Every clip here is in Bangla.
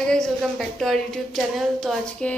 Guys welcome back to our YouTube channel তো আজকে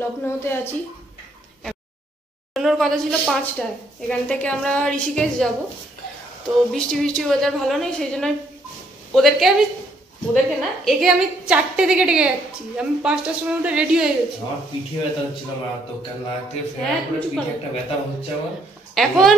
লখনৌতে আছি। বেরোনোর কথা ছিল পাঁচটায়। এখান থেকে আমরা ঋষিকেশ যাব। তো বৃষ্টি বৃষ্টি ওয়েদার ভালো নেই সেই জন্য ওদেরকে আমি ওদেরকে না একে আমি চারটে থেকে ডেকে যাচ্ছি। আমি পাঁচটার সময় মতো রেডি হয়ে গেছি। আমার পিঠে ব্যথা হচ্ছিল মারাত্মক রাত থেকে হ্যাঁ, ফেরার পরে পিঠে একটা ব্যথা হচ্ছে আমার। এখন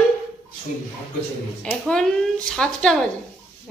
এখন সাতটা বাজে।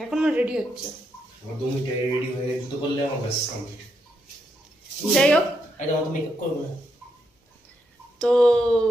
এখনও রেডি হচ্ছে। আমার দু মিনিটে রেডি হয়ে জুতো করলে আমার ব্যাস কমপ্লিট যাই হোক। তো মেকআপ করব না। তো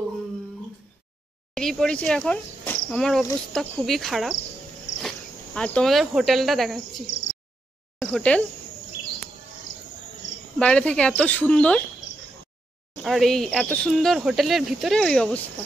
উম, বেরিয়ে পড়েছি এখন। আমার অবস্থা খুবই খারাপ। আর তোমাদের হোটেলটা দেখাচ্ছি। হোটেল। বাইরে থেকে এত সুন্দর। আর এই এত সুন্দর হোটেলের ভিতরে ওই অবস্থা।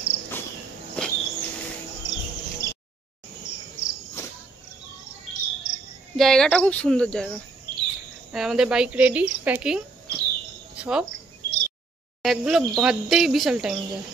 জায়গাটা খুব সুন্দর জায়গা। আমাদের বাইক রেডি প্যাকিং সব। ব্যাগগুলো বাঁধতেই বিশাল টাইম যায়।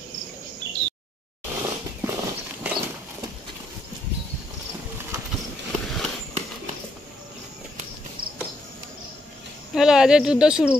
হ্যালো আজের যুদ্ধ শুরু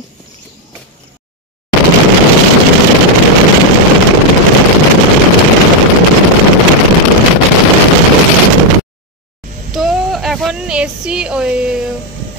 তো এখন এসছি ওই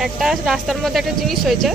একটা রাস্তার মধ্যে একটা জিনিস হয়েছে।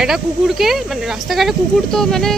একটা কুকুরকে মানে রাস্তাঘাটে কুকুর তো মানে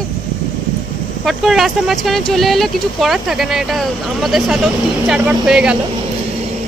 হট করে রাস্তার মাঝখানে চলে এলে কিছু করার থাকে না, এটা আমাদের সাথেও তিন চারবার হয়ে গেল।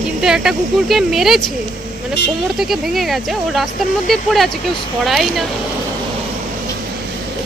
কিন্তু একটা কুকুরকে মেরেছে মানে কোমর থেকে ভেঙে গেছে, ও রাস্তার মধ্যে পড়ে আছে, কেউ সরাই না।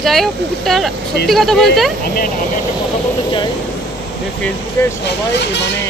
যাই হোক, কুকুরটার সত্যি কথা বলতে আমি একটা কথা বলতে চাই। যে ফেসবুকে সবাই মানে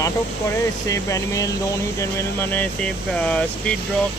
নাটক করে, save animal, don't hit animal মানে সেভ স্পিড ড্রগ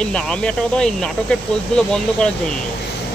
এই না, আমি একটা কথা, এই নাটকের পোস্টগুলো বন্ধ করার জন্য।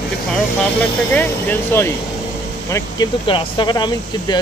যদি খারাপ খারাপ লাগে থাকে দেন সরি মানে কিন্তু রাস্তাঘাটে আমি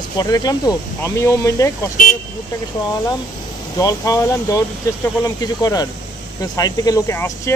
স্পটে দেখলাম তো, আমিও মিলে কষ্ট করে কুকুরটাকে শোয়ালাম, জল খাওয়ালাম, জল চেষ্টা করলাম কিছু করার। সাইড থেকে লোকে আসছে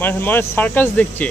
মানে মানে সার্কাস দেখছে।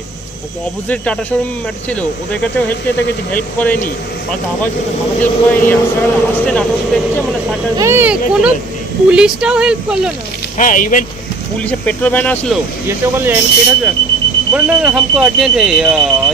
অপোজিট টাটা শোরুম একটা ছিল ওদের কাছেও হেল্প চেয়ে দেখেছি হেল্প করেনি। আর ধাবা ছিল ধাবা হেল্প করেনি রাস্তাঘাটে আসছে নাটক দেখছে মানে কোনো পুলিশটাও হেল্প করল না? হ্যাঁ ইভেন পুলিশের পেট্রোল ভ্যান আসলো এসে বললে পেট আছে বলে না হামকো আর্জেন্ট है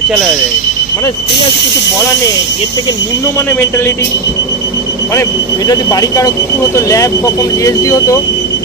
চলা যায় মানে ঠিক আছে কিছু বলার নেই এর থেকে নিম্ন মানে মেন্টালিটি মানে এটা যদি বাড়ি কারও কুকুর হতো ল্যাব বা কোনো জিএসডি হতো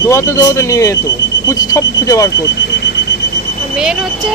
দৌড়াতে দৌড়াতে নিয়ে যেত খুঁজ সব খুঁজে বার করতো। মেন হচ্ছে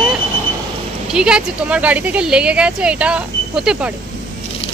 ঠিক আছে তোমার গাড়ি থেকে লেগে গেছে এটা হতে পারে।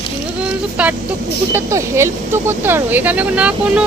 কিন্তু তো তার তো কুকুরটার তো হেল্প তো করতে পারো এখানে না কোনো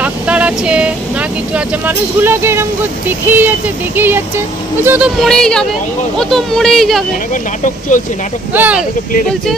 ডাক্তার আছে না কিছু আছে মানুষগুলোকে এরকম দেখেই যাচ্ছে দেখেই যাচ্ছে। বলছে ও তো মরেই যাবে ও তো মরেই যাবে। মানে নাটক চলছে নাটক হ্যাঁ, বলছে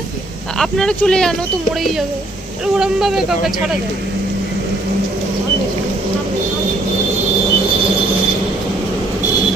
আপনারা চলে যান ও তো মরেই যাবে। ওরম ভাবে কাউকে ছাড়া সামনে।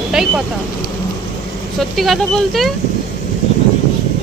ওটাই কথা। সত্যি কথা বলতে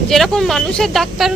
যেরকম মানুষের ডাক্তার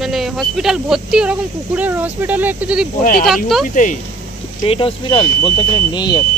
মানে হসপিটাল ভর্তি ওরকম কুকুরের হসপিটালে একটু যদি হ্যাঁ, ভর্তি থাকতো পেট হসপিটাল বলতে গেলে নেই এত।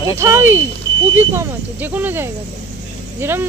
কোথাওই খুবই কম আছে যে কোনো জায়গাতে যেরকম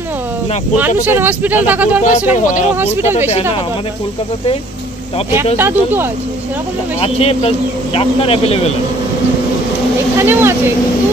কলকাতাতে- মানুষের হসপিটাল থাকা দরকার সেরকম ওদেরও হসপিটাল বেশি থাকা আমাদের দরকার। কলকাতাতে তাও পেট একটা দুটো আছে সেরকম বেশি আছে ডাক্তার অ্যাভেলেবেল এখানেও আছে কিন্তু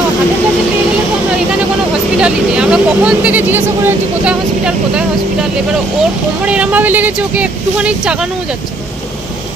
আমরা হাতের কাছে পেয়ে গেলে তো আমরা এখানে কোনো হসপিটালই নেই। আমরা কখন থেকে জিজ্ঞাসা করে যাচ্ছি কোথায় হসপিটাল কোথায় হসপিটাল এবার ওর কোমরে এরমভাবে লেগেছে ওকে একটুখানি চাকানোও যাচ্ছে না।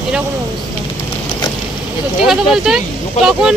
এরকম অবস্থা। সত্যি কথা বলতে তখন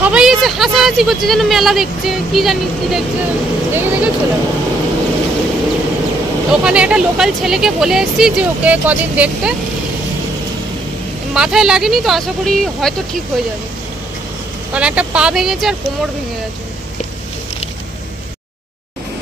সবাই এসে হাসাহাসি করছে যেন মেলা দেখছে কি জানি কি দেখছে দেখে দেখে চলে ওখানে একটা লোকাল ছেলেকে বলে এসছি যে ওকে কদিন দেখতে। মাথায় লাগেনি তো আশা করি হয়তো ঠিক হয়ে যাবে। কারণ একটা পা ভেঙেছে আর কোমর ভেঙে গেছে।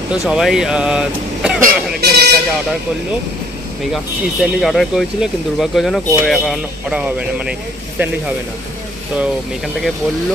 তো সবাই অর্ডার করল মেঘা স্যান্ডউইচ অর্ডার করেছিল, কিন্তু দুর্ভাগ্যজনক ও এখন অর্ডার হবে না মানে স্যান্ডউইচ হবে না। তো এখান থেকে বলল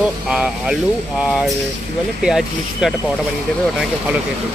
আলু আর কী বলে, পেঁয়াজ মিক্স করে একটা পাওয়াটা বানিয়ে দেবে, ওটা নাকি ভালো খেতে।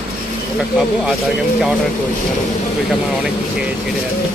ওটা খাব, আর তারকে আমি চা অর্ডার করেছি কারণ শরীরটা আমার অনেক খেয়ে ছেড়ে যাচ্ছে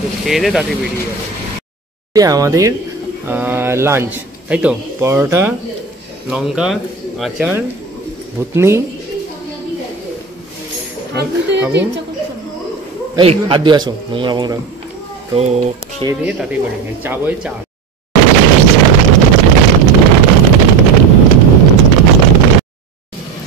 তো খেয়ে দিয়ে তাতে বেরিয়ে যাবে। আমাদের লাঞ্চ তাই তো? পরোটা লঙ্কা আচার ভুতনি খাব। এই হাত দিয়ে আসো নোংরা মোংরা তো খেয়ে দিয়ে তাতেই বাড়ি চা বই চা।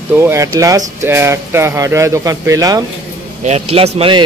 তো অ্যাটলাস্ট একটা হার্ডওয়্যার দোকান পেলাম। অ্যাটলাস্ট মানে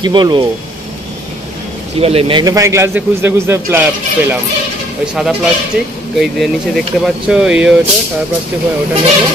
কি বলব? কি বলে ম্যাগনিফাইং গ্লাস দিয়ে খুঁজতে খুঁজতে প্লা- পেলাম। ওই সাদা প্লাস্টিক ওই যে নিচে দেখতে পাচ্ছ, এই ওটা, সাদা প্লাস্টিক হয় ওটা নেব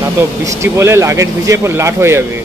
না তো বৃষ্টি বলে লাগেজ ভিজে পর লাট হয়ে যাবে।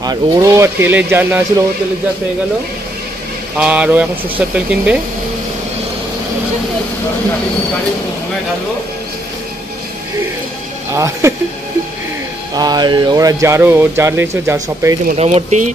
আর ওরও তেলের জার না ছিল ও তেলের জার পেয়ে গেল। আর ও এখন সর্ষের তেল কিনবে। আর- ওরা যারও যার নিয়েছে যার সব মোটামুটি।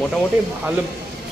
মোটামুটি ভালো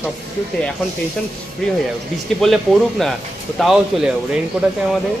সব কিছুতে এখন টেনশন ফ্রি হয়ে যাবে। বৃষ্টি পড়লে পড়ুক না তো তাও চলে যাব। রেইনকোট আছে আমাদের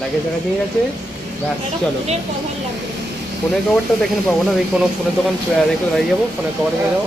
লাগেজ লাগেজ আছে ব্যাস চলো। ফোনের কভারটা তো এখানে পাবো না দেখি কোনো ফোনের দোকান দেখে দাঁড়িয়ে যাব ফোনের কভার কিনে যাব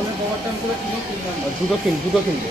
আর দুটো কিন দুটো কিনবো।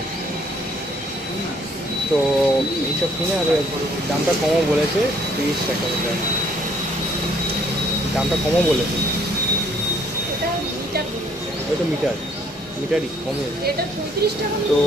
তো এইসব কিনে আর দামটা কমও বলেছে তিরিশ টাকা। দামটা কমও বলেছে। ওইটা মিটার মিটারই কমে। তো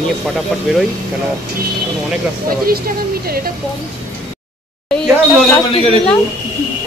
নিয়ে ফটাফট বেরোই কেন? অনেক রাস্তা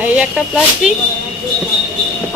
এই একটা প্লাস্টিক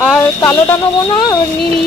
আর কালোটা নেব না নীল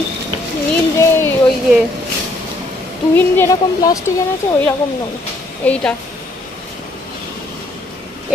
নীল যে ওই যে তুহিন যেরকম প্লাস্টিক এনেছে ওই রকম নেব। এইটা।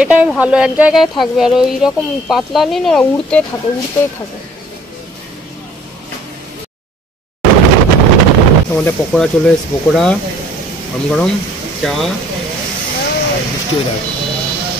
এটাই ভালো এক জায়গায় থাকবে। আর ওই রকম পাতলা নিন ওরা উড়তে থাকে উড়তেই থাকে। আমাদের পকোড়া চলে এসে পকোড়া, গরম গরম চা আর মিষ্টি ওয়েদার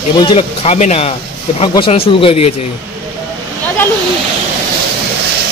এ বলছিল, খাবে না। তো ভাগ বসানো শুরু করে দিয়েছে।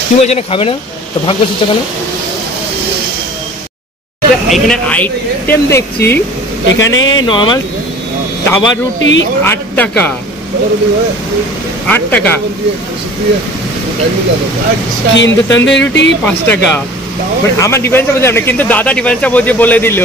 কি বলছে না, খাবে না? তো ভাগ বসেছে কেন? এখানে আইটেম দেখছি, এখানে নর্মাল তাওয়া রুটি আট টাকা। আট টাকা। কিন্তু তন্দুরি রুটি পাঁচ টাকা। মানে আমার ডিফারেন্সটা বুঝলাম না কিন্তু দাদা ডিফারেন্সটা বুঝে বলে দিল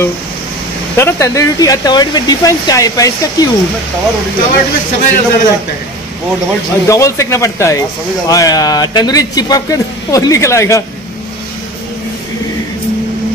दादा तंदूरी रोटी और तवा रोटी में डिफरेंस क्या है प्राइस का क्यों तवा रोटी तवा रोटी में समय ज्यादा लगता है वो डबल और डबल सेकना पड़ता है हाँ, समझ आ और आ, तंदूरी चिपक के वो निकल आएगा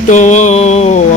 তো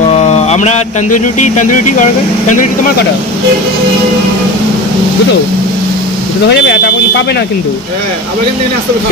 আহ, আমরা তন্দুরি রুটি তন্দুরি রুটি করা তন্দুরি রুটি তোমার কটা দুটো দুটো হয়ে যাবে আর তারপর পাবে না কিন্তু হ্যাঁ আমরা কিন্তু এখানে আসতে হবে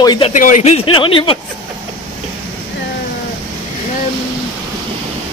ওইটার থেকে আমার ইংলিশ জানা নেই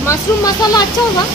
मशरूम मसाला अच्छा होगा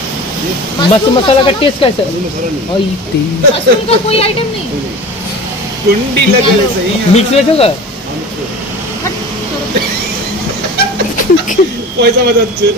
मस्त मसाला का टेस्ट कैसा है ओए मशरूम का कोई आइटम नहीं कुंडी लगे सही मिक्स वेज होगा পয়সা বাঁচাচ্ছে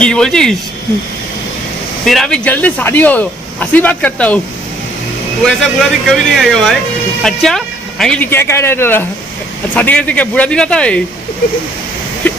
কি বলছিস तेरा भी जल्दी शादी हो हंसी बात करता हूँ वो ऐसा बुरा दिन कभी नहीं आएगा भाई अच्छा अंकित जी क्या कह रहे हैं तेरा शादी करने से क्या बुरा दिन आता है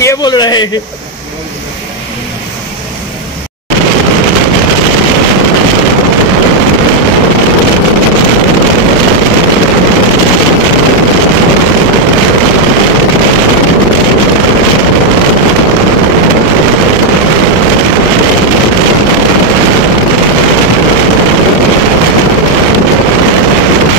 ये बोल रहे हैं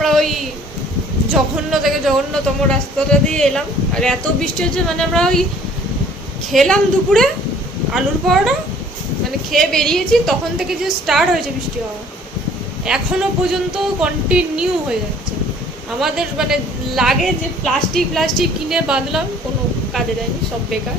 আমরা ওই জঘন্য থেকে জঘন্যতম রাস্তাটা দিয়ে এলাম। আর এত বৃষ্টি হচ্ছে মানে আমরা ওই খেলাম দুপুরে আলুর পরোটা মানে খেয়ে বেরিয়েছি, তখন থেকে যে স্টার্ট হয়েছে বৃষ্টি হওয়া। এখনও পর্যন্ত কন্টিনিউ হয়ে যাচ্ছে। আমাদের মানে লাগে যে প্লাস্টিক প্লাস্টিক কিনে বাঁধলাম, কোনো কাজে দেয়নি সব বেকার।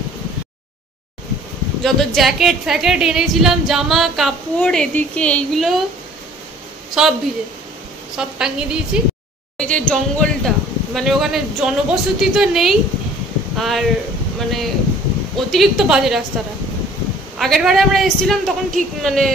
যত জ্যাকেট ফ্যাকেট এনেছিলাম, জামা, কাপড়, এদিকে এইগুলো, সব ভিজে। সব টাঙিয়ে দিয়েছি। ওই যে জঙ্গলটা মানে ওখানে জনবসতি তো নেই, আর মানে অতিরিক্ত বাজে রাস্তাটা। আগের বারে আমরা এসেছিলাম, তখন ঠিক মানে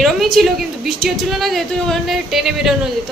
এরমই ছিল, কিন্তু বৃষ্টি হচ্ছিল না, যেহেতু ওখানে ট্রেনে বেরোনো যেত।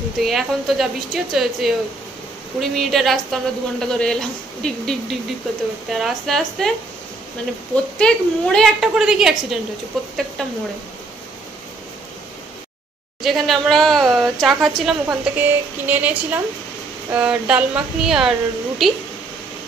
কিন্তু এখন তো যা বৃষ্টি হচ্ছে হচ্ছে কুড়ি মিনিটের রাস্তা, আমরা দু ঘণ্টা ধরে এলাম ডিক ডিক ডিক ডিক করতে করতে। আর আস্তে আস্তে মানে প্রত্যেক মোড়ে একটা করে দেখি অ্যাক্সিডেন্ট হচ্ছে প্রত্যেকটা মোড়ে। যেখানে আমরা চা খাচ্ছিলাম, ওখান থেকে কিনে এনেছিলাম ডাল মাখনি আর রুটি।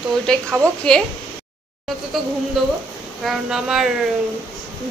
তো ওইটাই খাব, খেয়ে তো ঘুম দেবো। কারণ আমার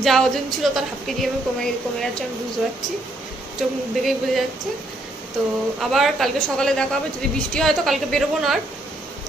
যা ওজন ছিল তার হাফ কেজি আমি কমে কমে যাচ্ছে, আমি বুঝতে পারছি। চোখ মুখ দেখেই বুঝে যাচ্ছে। তো আবার কালকে সকালে দেখা হবে, যদি বৃষ্টি হয় তো কালকে বেরোবো না আর।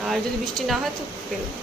আর যদি বৃষ্টি না হয় তো বেরোবো।